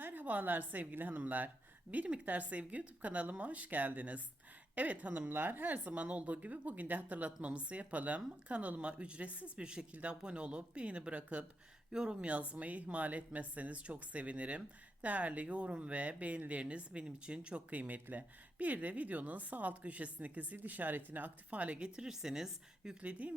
Merhabalar sevgili hanımlar. Bir miktar sevgi YouTube kanalıma hoş geldiniz. Evet hanımlar, her zaman olduğu gibi bugün de hatırlatmamızı yapalım. Kanalıma ücretsiz bir şekilde abone olup beğeni bırakıp yorum yazmayı ihmal etmezseniz çok sevinirim. Değerli yorum ve beğenileriniz benim için çok kıymetli. Bir de videonun sağ alt köşesindeki zil işaretini aktif hale getirirseniz yüklediğim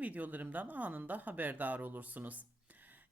videolarımdan anında haberdar olursunuz.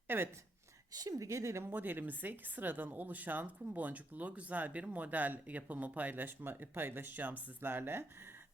Evet, Şimdi gelelim modelimize iki sıradan oluşan kum boncuklu güzel bir model yapımı paylaşma, paylaşacağım sizlerle.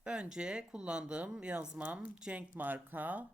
Önce kullandığım yazmam Cenk marka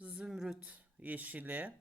zümrüt yeşili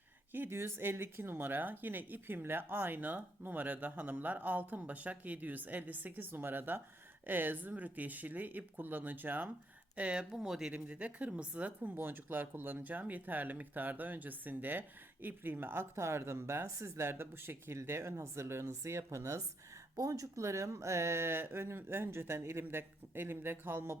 752 numara yine ipimle aynı numarada hanımlar altın başak 758 numarada e, zümrüt yeşili ip kullanacağım. E, bu modelimde de kırmızı kum boncuklar kullanacağım. Yeterli miktarda öncesinde ipliğimi aktardım ben. Sizler de bu şekilde ön hazırlığınızı yapınız. Boncuklarım e, ön- önceden elimde elimde kalma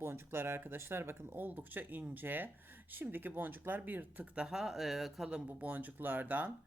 boncuklar arkadaşlar. Bakın oldukça ince. Şimdiki boncuklar bir tık daha e, kalın bu boncuklardan.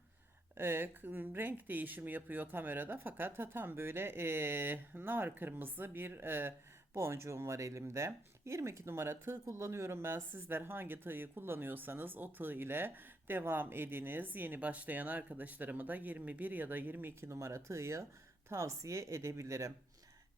E, renk değişimi yapıyor kamerada fakat tam böyle e, nar kırmızı bir e, boncuğum var elimde. 22 numara tığ kullanıyorum ben. Sizler hangi tığı kullanıyorsanız o tığ ile devam ediniz. Yeni başlayan arkadaşlarımı da 21 ya da 22 numara tığı tavsiye edebilirim.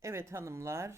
Evet hanımlar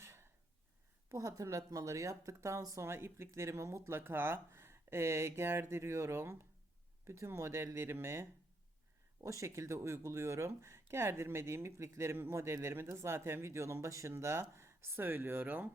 bu hatırlatmaları yaptıktan sonra ipliklerimi mutlaka e, gerdiriyorum. Bütün modellerimi o şekilde uyguluyorum. Gerdirmediğim ipliklerim, modellerimi de zaten videonun başında söylüyorum.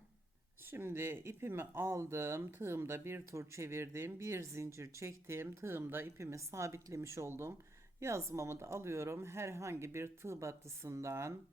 Şimdi ipimi aldım, tığımda bir tur çevirdim, bir zincir çektim, tığımda ipimi sabitlemiş oldum. Yazmamı da alıyorum. Herhangi bir tığ battısından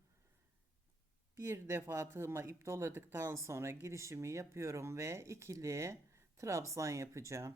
bir defa tığıma ip doladıktan sonra girişimi yapıyorum ve ikili trabzan yapacağım.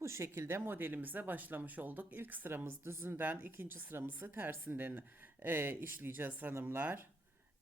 Bu şekilde modelimize başlamış olduk. İlk sıramız düzünden, ikinci sıramızı tersinden e, işleyeceğiz hanımlar.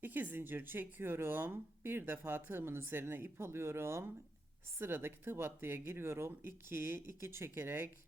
İki zincir çekiyorum. Bir defa tığımın üzerine ip alıyorum. Sıradaki tığ battıya giriyorum. 2 2 çekerek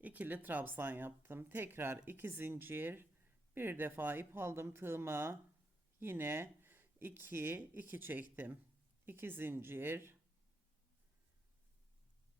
ikili trabzan yaptım. Tekrar iki zincir. Bir defa ip aldım tığıma. Yine 2 2 çektim. 2 zincir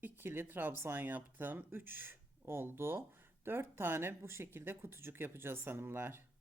ikili trabzan yaptım. 3 oldu. 4 tane bu şekilde kutucuk yapacağız hanımlar.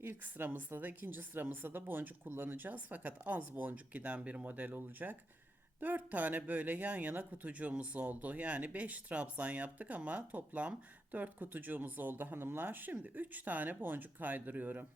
İlk sıramızda da ikinci sıramızda da boncuk kullanacağız. Fakat az boncuk giden bir model olacak. 4 tane böyle yan yana kutucuğumuz oldu. Yani 5 trabzan yaptık ama toplam 4 kutucuğumuz oldu hanımlar. Şimdi 3 tane boncuk kaydırıyorum.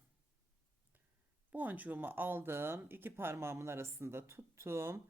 Boncuğumu aldım. iki parmağımın arasında tuttum.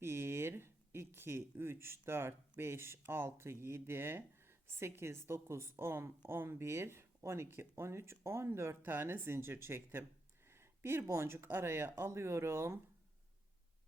1, 2, 3, 4, 5, 6, 7, 8, 9, 10, 11, 12, 13, 14 tane zincir çektim. Bir boncuk araya alıyorum.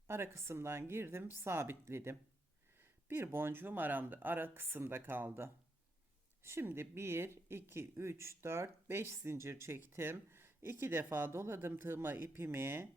Ara kısımdan girdim, sabitledim. Bir boncuğum aramda, ara kısımda kaldı. Şimdi 1, 2, 3, 4, 5 zincir çektim. 2 defa doladım tığıma ipimi.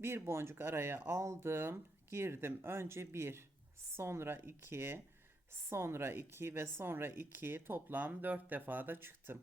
Bir boncuk araya aldım. Girdim. Önce 1, sonra 2, sonra 2 ve sonra 2 toplam 4 defa da çıktım.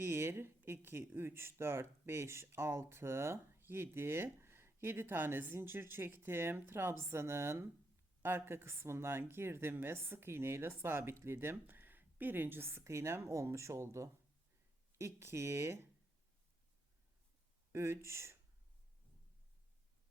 1, 2, 3, 4, 5, 6, 7. 7 tane zincir çektim. Trabzanın arka kısmından girdim ve sık iğne ile sabitledim. Birinci sık iğnem olmuş oldu. 2 3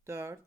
4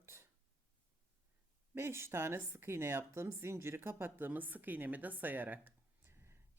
5 tane sık iğne yaptım. Zinciri kapattığımız sık iğnemi de sayarak.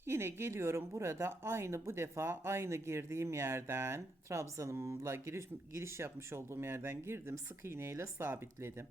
Yine geliyorum burada aynı bu defa aynı girdiğim yerden trabzanımla giriş, giriş yapmış olduğum yerden girdim. Sık iğne ile sabitledim.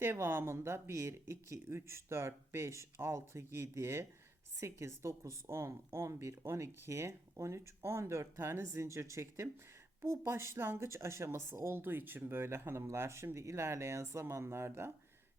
Devamında 1, 2, 3, 4, 5, 6, 7, 8, 9, 10, 11, 12, 13, 14 tane zincir çektim. Bu başlangıç aşaması olduğu için böyle hanımlar. Şimdi ilerleyen zamanlarda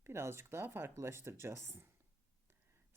birazcık daha farklılaştıracağız.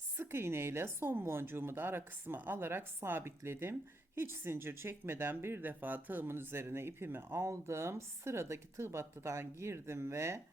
Sık iğne ile son boncuğumu da ara kısma alarak sabitledim. Hiç zincir çekmeden bir defa tığımın üzerine ipimi aldım. Sıradaki tığ battıdan girdim ve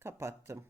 kapattım.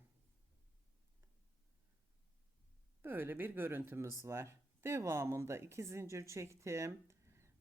Böyle bir görüntümüz var. Devamında iki zincir çektim.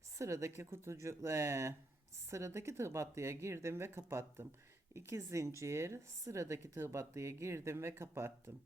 Sıradaki kutucu eee, sıradaki tığ battıya girdim ve kapattım. 2 zincir, sıradaki tığ battıya girdim ve kapattım.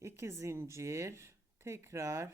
2 zincir, tekrar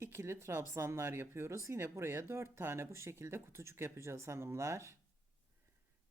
ikili trabzanlar yapıyoruz. Yine buraya 4 tane bu şekilde kutucuk yapacağız hanımlar.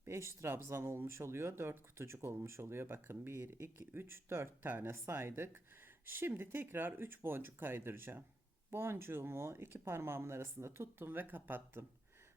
5 trabzan olmuş oluyor. 4 kutucuk olmuş oluyor. Bakın 1, 2, 3, 4 tane saydık. Şimdi tekrar 3 boncuk kaydıracağım. Boncuğumu iki parmağımın arasında tuttum ve kapattım.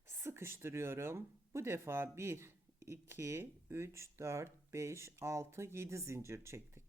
Sıkıştırıyorum. Bu defa 1, 2, 3, 4, 5, 6, 7 zincir çektik.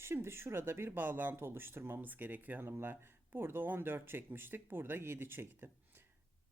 Şimdi şurada bir bağlantı oluşturmamız gerekiyor hanımlar. Burada 14 çekmiştik. Burada 7 çektim.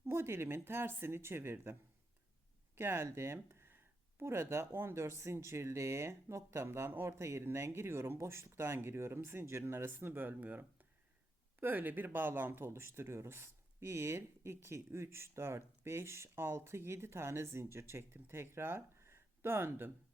Modelimin tersini çevirdim. Geldim. Burada 14 zincirli noktamdan orta yerinden giriyorum. Boşluktan giriyorum. Zincirin arasını bölmüyorum. Böyle bir bağlantı oluşturuyoruz. 1, 2, 3, 4, 5, 6, 7 tane zincir çektim. Tekrar döndüm.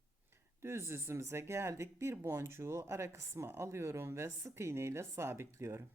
Düz yüzümüze geldik. Bir boncuğu ara kısmı alıyorum ve sık iğne ile sabitliyorum.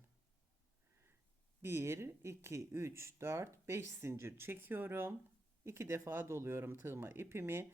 1, 2, 3, 4, 5 zincir çekiyorum. 2 defa doluyorum tığıma ipimi.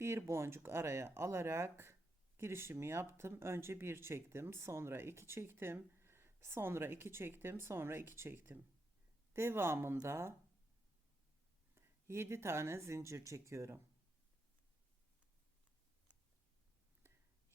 Bir boncuk araya alarak girişimi yaptım. Önce bir çektim, sonra iki çektim, sonra iki çektim, sonra iki çektim. Devamında 7 tane zincir çekiyorum.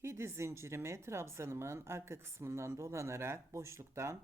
7 zincirimi trabzanımın arka kısmından dolanarak boşluktan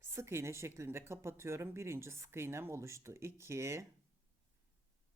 sık iğne şeklinde kapatıyorum. Birinci sık iğnem oluştu. 2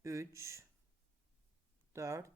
3 4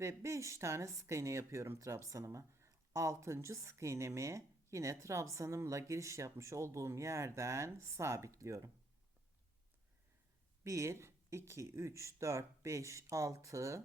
ve 5 tane sık iğne yapıyorum trabzanıma. 6. sık iğnemi yine trabzanımla giriş yapmış olduğum yerden sabitliyorum. 1 2 3 4 5 6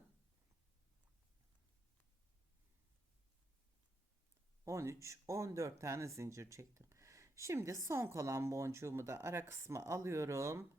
13 14 tane zincir çektim. Şimdi son kalan boncuğumu da ara kısma alıyorum.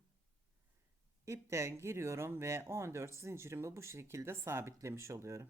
İpten giriyorum ve 14 zincirimi bu şekilde sabitlemiş oluyorum.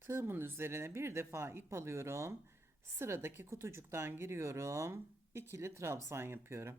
Tığımın üzerine bir defa ip alıyorum. Sıradaki kutucuktan giriyorum. İkili trabzan yapıyorum.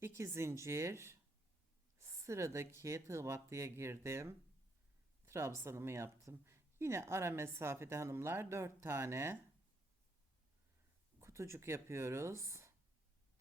2 zincir sıradaki tığ battıya girdim. Trabzanımı yaptım. Yine ara mesafede hanımlar 4 tane kutucuk yapıyoruz.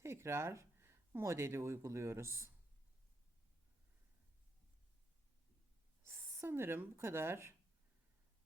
Tekrar modeli uyguluyoruz. Sanırım bu kadar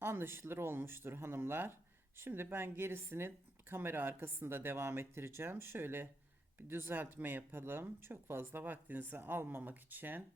anlaşılır olmuştur hanımlar. Şimdi ben gerisini kamera arkasında devam ettireceğim. Şöyle bir düzeltme yapalım. Çok fazla vaktinizi almamak için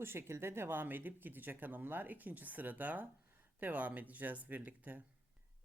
bu şekilde devam edip gidecek hanımlar. İkinci sırada devam edeceğiz birlikte.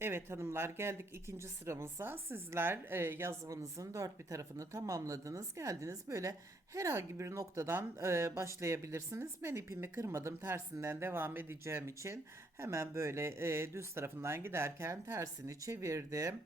Evet hanımlar geldik ikinci sıramıza. Sizler e, yazmanızın dört bir tarafını tamamladınız. Geldiniz böyle herhangi bir noktadan e, başlayabilirsiniz. Ben ipimi kırmadım tersinden devam edeceğim için hemen böyle e, düz tarafından giderken tersini çevirdim.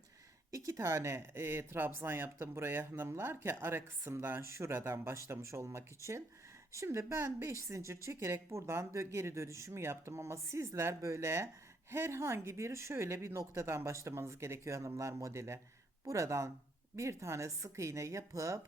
İki tane e, trabzan yaptım buraya hanımlar ki ara kısımdan şuradan başlamış olmak için. Şimdi ben 5 zincir çekerek buradan dö geri dönüşümü yaptım ama sizler böyle herhangi bir şöyle bir noktadan başlamanız gerekiyor hanımlar modele. Buradan bir tane sık iğne yapıp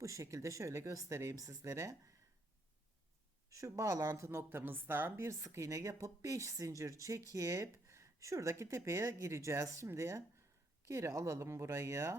bu şekilde şöyle göstereyim sizlere. Şu bağlantı noktamızdan bir sık iğne yapıp 5 zincir çekip şuradaki tepeye gireceğiz. Şimdi geri alalım burayı.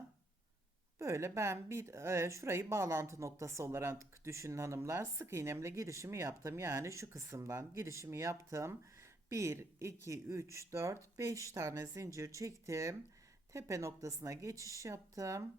Böyle ben bir e, şurayı bağlantı noktası olarak düşünün hanımlar. Sık iğnemle girişimi yaptım. Yani şu kısımdan girişimi yaptım. 1, 2, 3, 4, 5 tane zincir çektim. Tepe noktasına geçiş yaptım.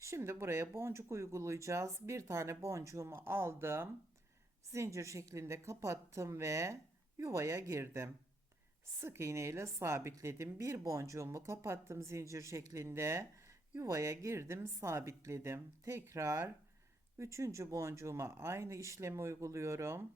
Şimdi buraya boncuk uygulayacağız. Bir tane boncuğumu aldım. Zincir şeklinde kapattım ve yuvaya girdim. Sık iğne ile sabitledim. Bir boncuğumu kapattım zincir şeklinde. Yuvaya girdim, sabitledim. Tekrar üçüncü boncuğuma aynı işlemi uyguluyorum.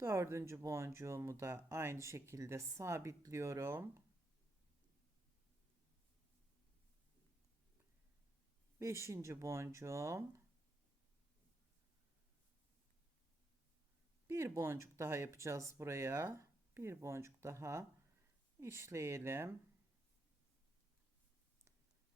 Dördüncü boncuğumu da aynı şekilde sabitliyorum. Beşinci boncuğum. Bir boncuk daha yapacağız buraya. Bir boncuk daha işleyelim.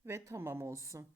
Ve tamam olsun.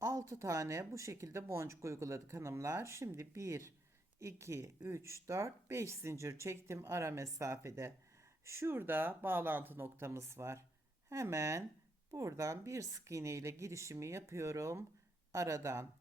6 tane bu şekilde boncuk uyguladık hanımlar. Şimdi 1, 2, 3, 4, 5 zincir çektim ara mesafede. Şurada bağlantı noktamız var. Hemen buradan bir sık iğne ile girişimi yapıyorum. Aradan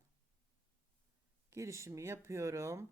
girişimi yapıyorum.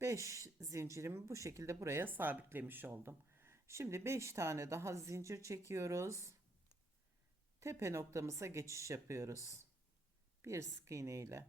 5 zincirimi bu şekilde buraya sabitlemiş oldum. Şimdi 5 tane daha zincir çekiyoruz. Tepe noktamıza geçiş yapıyoruz. Bir sık iğne ile.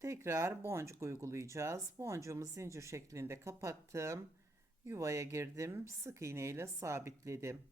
Tekrar boncuk uygulayacağız. Boncuğumu zincir şeklinde kapattım. Yuvaya girdim. Sık iğne ile sabitledim.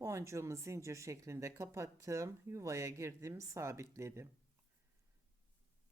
Boncuğumu zincir şeklinde kapattım. Yuvaya girdim, sabitledim.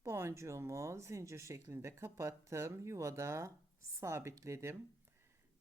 Boncuğumu zincir şeklinde kapattım. Yuvada sabitledim.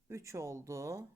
3 oldu.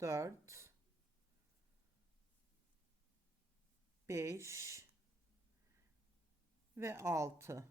4 5 ve 6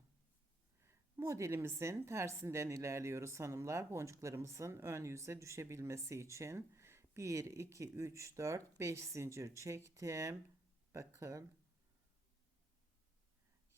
modelimizin tersinden ilerliyoruz hanımlar. Boncuklarımızın ön yüze düşebilmesi için. 1 2 3 4 5 zincir çektim. Bakın.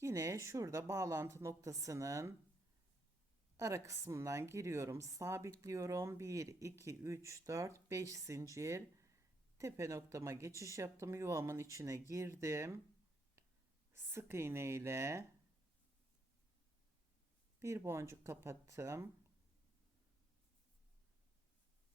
Yine şurada bağlantı noktasının ara kısmından giriyorum sabitliyorum. 1 2 3 4 5 zincir tepe noktama geçiş yaptım. Yuvamın içine girdim. Sık iğne ile bir boncuk kapattım.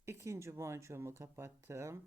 İkinci boncuğumu kapattım.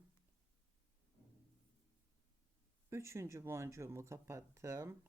Üçüncü boncuğumu kapattım.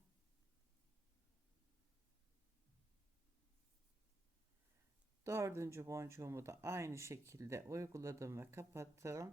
Dördüncü boncuğumu da aynı şekilde uyguladım ve kapattım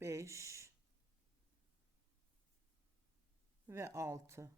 5 ve 6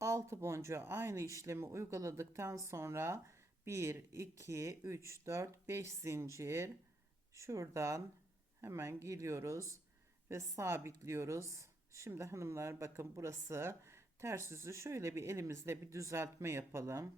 6 boncuğa aynı işlemi uyguladıktan sonra 1 2 3 4 5 zincir. Şuradan hemen geliyoruz ve sabitliyoruz. Şimdi hanımlar bakın burası ters yüzü. Şöyle bir elimizle bir düzeltme yapalım.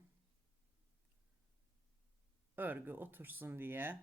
Örgü otursun diye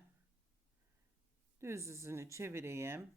düz yüzünü çevireyim.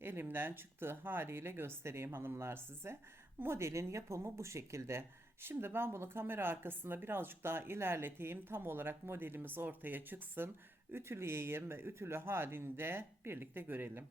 Elimden çıktığı haliyle göstereyim hanımlar size. Modelin yapımı bu şekilde. Şimdi ben bunu kamera arkasında birazcık daha ilerleteyim. Tam olarak modelimiz ortaya çıksın. Ütüleyeyim ve ütülü halinde birlikte görelim.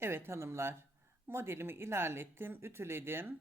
Evet hanımlar. Modelimi ilerlettim, ütüledim.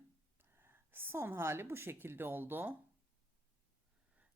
Son hali bu şekilde oldu.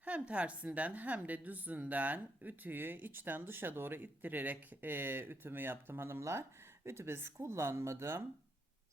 Hem tersinden hem de düzünden ütüyü içten dışa doğru ittirerek e, ütümü yaptım hanımlar. Ütü bezi kullanmadım.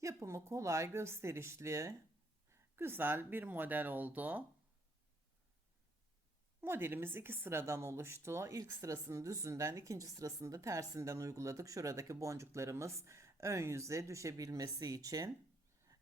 Yapımı kolay, gösterişli, güzel bir model oldu. Modelimiz iki sıradan oluştu. İlk sırasını düzünden, ikinci sırasını da tersinden uyguladık. Şuradaki boncuklarımız ön yüze düşebilmesi için.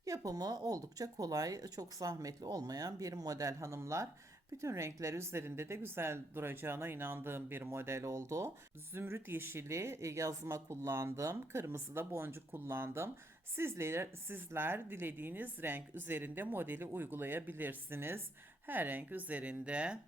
Yapımı oldukça kolay, çok zahmetli olmayan bir model hanımlar. Bütün renkler üzerinde de güzel duracağına inandığım bir model oldu. Zümrüt yeşili e, yazma kullandım. Kırmızı da boncuk kullandım. Sizler, sizler dilediğiniz renk üzerinde modeli uygulayabilirsiniz. Her renk üzerinde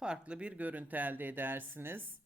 farklı bir görüntü elde edersiniz.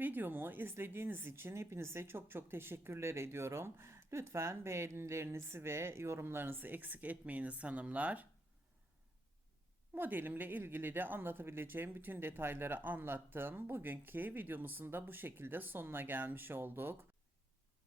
Videomu izlediğiniz için hepinize çok çok teşekkürler ediyorum. Lütfen beğenilerinizi ve yorumlarınızı eksik etmeyiniz hanımlar. Modelimle ilgili de anlatabileceğim bütün detayları anlattım. Bugünkü videomuzun da bu şekilde sonuna gelmiş olduk.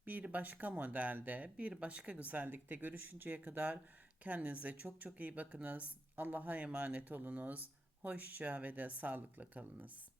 Bir başka modelde, bir başka güzellikte görüşünceye kadar kendinize çok çok iyi bakınız. Allah'a emanet olunuz. Hoşça ve de sağlıkla kalınız.